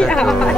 Ayo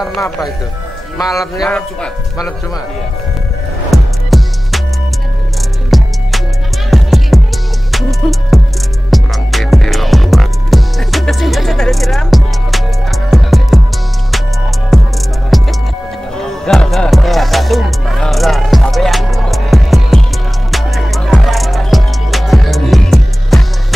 Malam apa itu? Malamnya Malam Jumat. malam Jumat. Iya.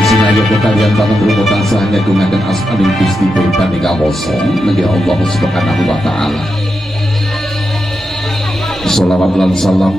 Sinar bang sinar yo kalian bangun rumah tansah nyagungaken asmaning Gusti Tuhan ing kawoso nggih Allah Subhanahu wa taala. Salawat lan salam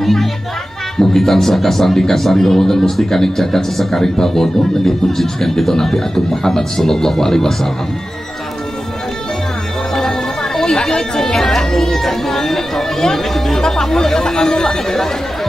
Mugi tansah kasandi kasari wonten mustikaning jagat sesekaring bawono nggih punjunjungan kita Nabi Agung Muhammad sallallahu alaihi wasallam. Oh iya jelek. Ya, kita Pak Mulut, Pak Mulut.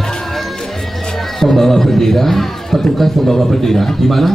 Pembawa bendera, petugas pembawa bendera di mana?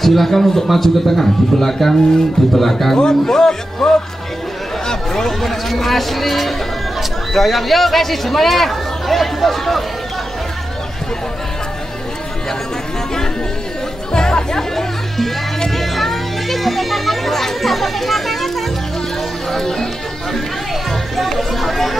Silakan untuk maju ke tengah di belakang di belakang Asli. Gayam Yo kasih semuanya.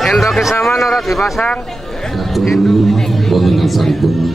Endok kesamaan ora dipasang. Satu wonten asalipun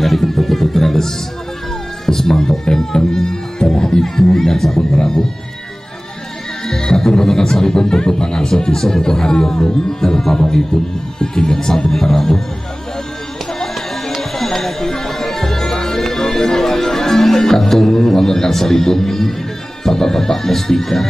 Panjenenganipun Bobo Putralis Usmanto MM Tanah Ibu yang sampun merabu Katur wonten asalipun Bobo Pangarso Desa Bobo Haryono dalam pamongipun ugi yang sampun merabu Katur wonten asalipun Bapak-bapak Mustika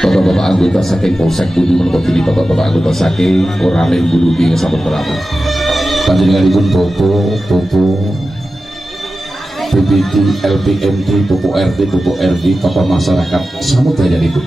Bapak-bapak anggota saking Polsek Bulu dini bapak-bapak anggota saking Orale Bulu ing sampun merabu. Panjenenganipun Bopo, Bopo BBD, LPMD, Bopo RT, Bopo RW, Bapak masyarakat samudayanipun.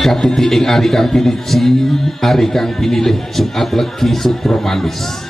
Kapiti ing ari kang piniji, ari kang pinilih Jumat Legi Sukro Manis.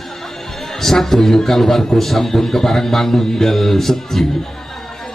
Sadoyo kaluwarga sampun keparang manunggal sedya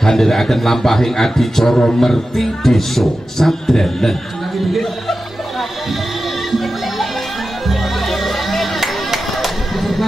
handhiraken lampahing adicara merti desa sadranan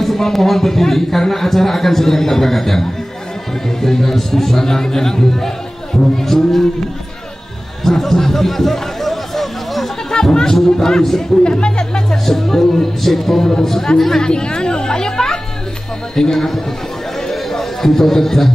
semua mohon berdiri karena acara akan segera kita berangkatkan. Dengan susanan yang muncul cacah itu sepuluh sepuluh atau sepuluh Ayo Pak. ingkang apa kita kedah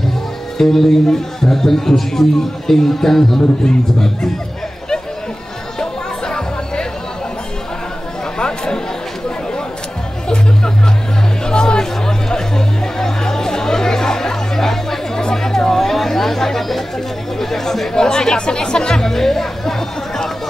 eling datang Gusti ingkang hamur pun jebati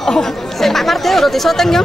Ah. Si Pak Marti udah disyuting yo.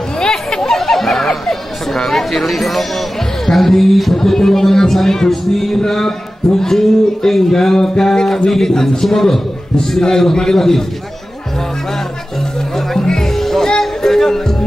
Segawe cilik ngono kok. Kanthi mengarsani Gusti Rab Bunju enggal kawiwitan semoga Bismillahirrahmanirrahim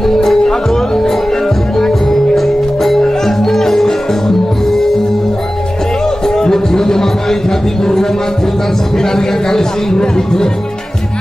Mudah makai jati purwa majutan sepinaringan kali sing rupido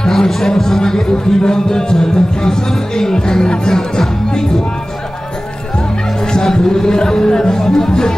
Kami sama sama itu wonten jatah pasar ingkang cacah tiga. Sadulur wujud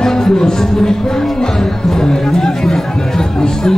Kondo sepunipun warga Wibadah Gusti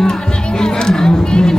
ingkang hamur pun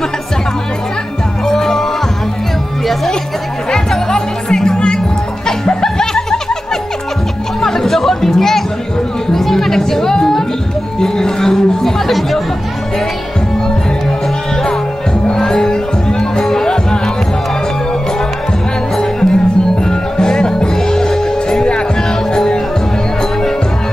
Masa. Oh, biasa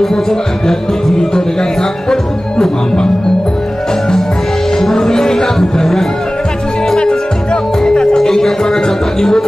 kanggo basa adat dicrita dengan sampun lumampah. Mulih kita budaya. Ingkang panjenengan dapat nyuwun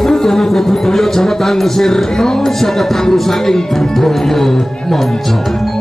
budaya budaya Jawa Tansir no saka pangrusaking budaya moncong.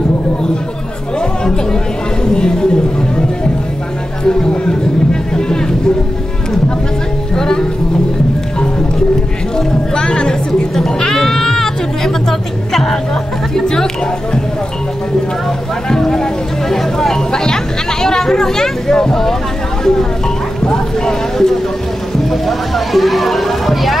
Ya.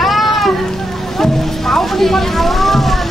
Mau penikmat awan.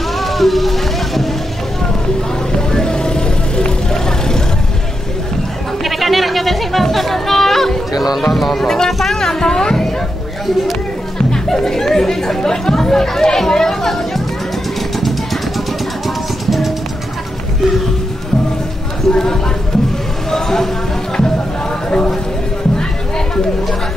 Kira-kira nek sing nonton nonton lapangan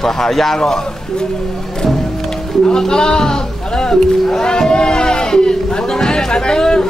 và hạ gia rồi Hãy subscribe cho kênh Ghiền Mì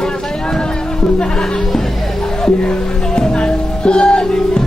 Gõ Để không bỏ lỡ những video hấp dẫn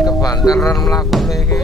Kebanteran mlakune iki.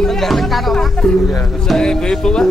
Enggak tekan. Saya ibu-ibu, Pak.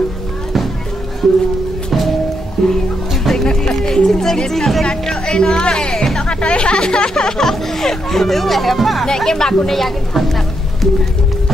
Nek ki mlakune yakin banter.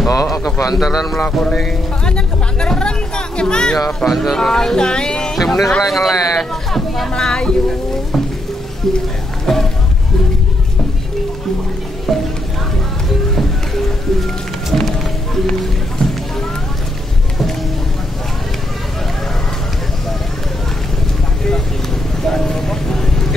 Oh, kebanteran melakukan Iya, banter. Simne selek ngeleh. Melayu.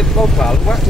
Mau balik, Pak.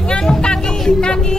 Nganu kaki kaki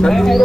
kaki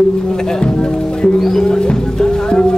Thank you.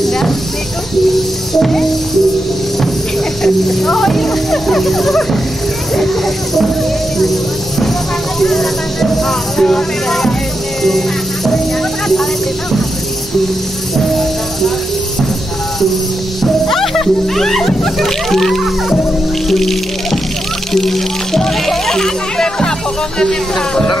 Bener.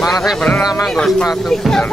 Malah saya bener sama nggo sepatu bener.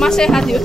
Mas sehat yuk.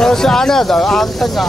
nó xa nè rồi ăn tất cả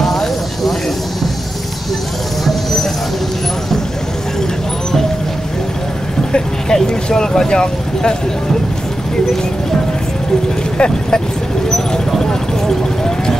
kayak usual mà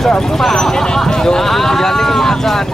sampah yo đi, ini acan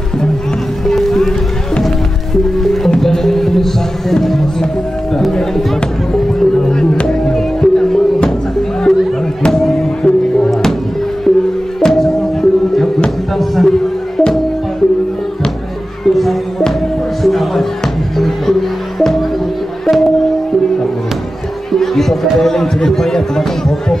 Kita kedeling jenis payah belakang bopok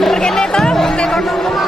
kene to sing kono mung.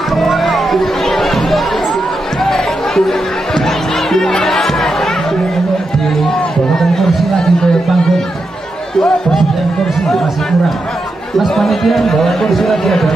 Mas panitia bawa kursi lagi ada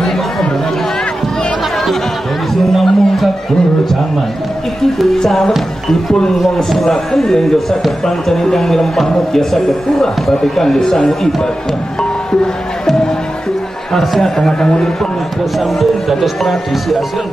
Dari sini mungkap dulu zaman Iki calon ipun wong surat Yang dosa depan cerit yang melempah Biasa kekurah batikan disang ibadah Asia tengah-tengahipun sampun dados tradisi asil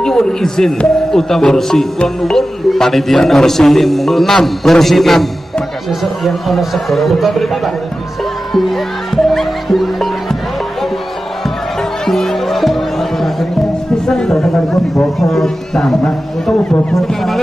nyuwun izin utawa Kursi. kula nuwun Panitia kursi badhe mengul- 6, kursi Inggih. 6. Sesuk yang ana segara buka beli Pak. Bapak utawa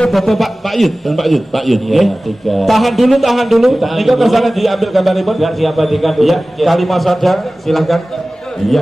Bapak Pak Pak Yud dan Pak Yud, Pak Yud. Iya, eh. tiga. Tahan dulu, tahan dulu. Tahan dulu. kersane diambil gambaripun. Biar diabadikan dulu. Iya, kalimat sadar, silahkan. Iya.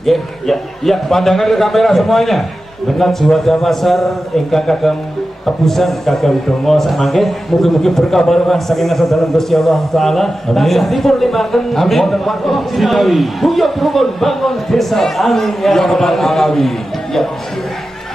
Oke, ya, ya, pandangan ke kamera semuanya. Dengan juara pasar ingkang kagem tebusan kagem donga samangke mugi-mugi berkah barokah saking saudara Gusti Allah taala tansah dipun limpahaken Amin. wonten warga Sinawi. Guyub rukun bangun desa amin ya Rabbal Alamin. Ya.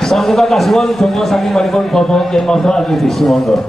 Sambuka kasuwun donga saking maripun Bapak Kyai Monggo Alidi Suwondo.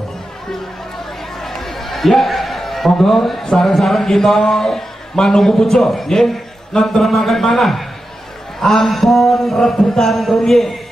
Ya, monggo sareng-sareng kita manunggu pujo, nggih. Nentremaken panah. Ampun rebutan rumiyin.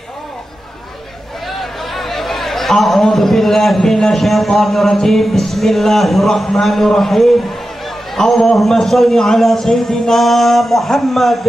A'udzu. Bismillahirrahmanirrahim. Allahumma shalli ala sayyidina Muhammad.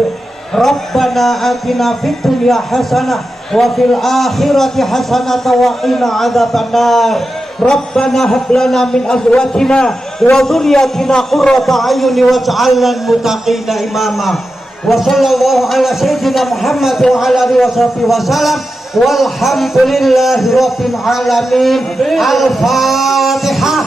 Rabbana atina fid dunya hasanah wa fil akhirati hasanah wa qina adzabannar. Rabbana hab lana min azwajina wa dhurriyyatina qurrata a'yuni waj'alna muttaqina imama. Wa sallallahu ala sayyidina Muhammad wa ala alihi wa sahbihi wa salam. Walhamdulillahi rabbil alamin. Al-Fatihah.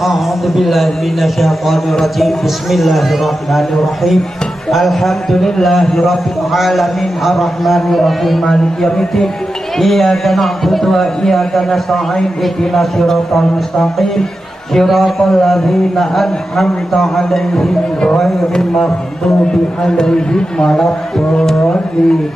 A'udzu billahi minasyaitonir rajim. Bismillahirrahmanirrahim. Alhamdulillahi rabbil alamin. Arrahmanir rahim. Maliki yaumiddin. Iyyaka na'budu wa iyyaka nasta'in. Ihdinas siratal mustaqim. Siratal ladzina an'amta 'alaihim ghairil maghdubi 'alaihim waladdallin.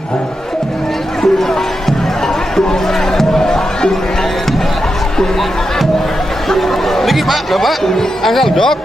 Niki Pak, Bapak, asal dok.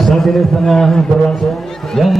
Saat ini tengah berlangsung yang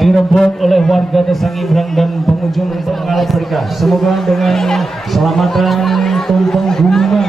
direbut oleh warga desa Ngibrang dan pengunjung pengalap mereka. Semoga dengan selamatan tumpeng gunungan.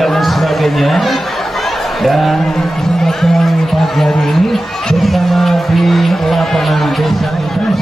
dan sebagainya dan kesempatan pagi hari ini bersama di lapangan desa Ibras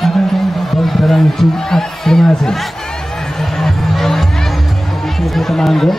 akan kami berjalan Jumat terima kasih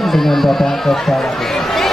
dengan Bapak Kepala Desa.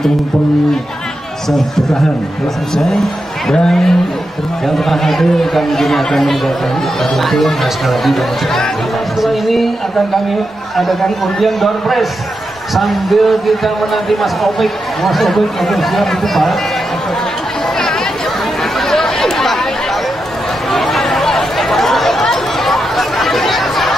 tumpeng telah selesai. Dan yang telah hadir kami kini akan meninggalkan itu sekali lagi dan setelah ini akan kami adakan undian door prize sambil kita menanti Mas Opik. Mas Opik oke siap itu Pak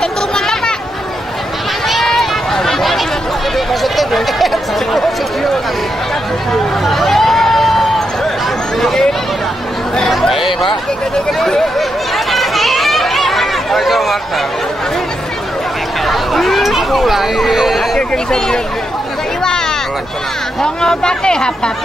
Tentu mana Pak? Eh Pak. Ayo Marta. Mulai. Iwa. Mau pakai HP.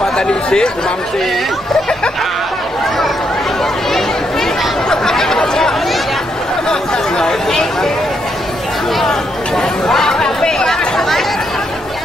Pak tadi sih, demam sih.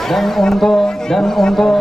Dan untuk dan untuk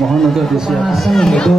mohon untuk disiapkan. Itu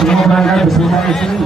Mau berangkat bersama istri.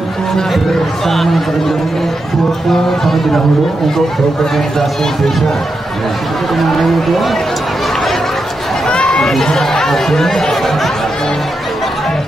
Bersama berjalan foto terlebih dahulu untuk dokumentasi desa. Ya, kemarin itu.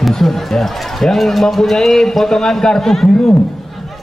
dusun ya yang mempunyai potongan kartu biru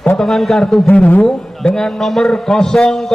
potongan kartu biru dengan nomor 003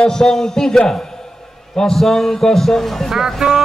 003 Satu,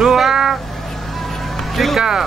dua, tiga.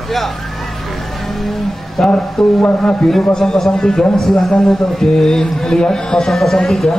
kartu warna biru 003 silahkan untuk dilihat 003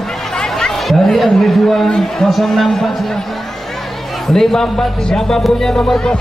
dari RW 2 064 silahkan. 54 siapa punya nomor 07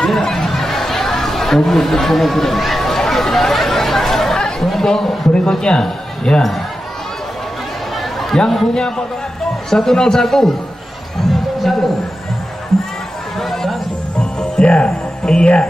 Ya. Untuk berikutnya ya. Yang punya potongan 101 satu. Ya, iya.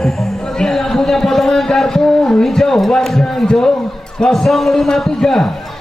Yang punya potongan kartu hijau, warna hijau 053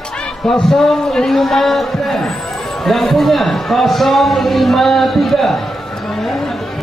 053 Yang punya 053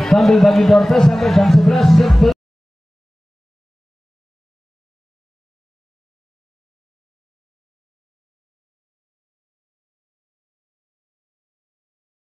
Sambil bagi door sampai jam 11 11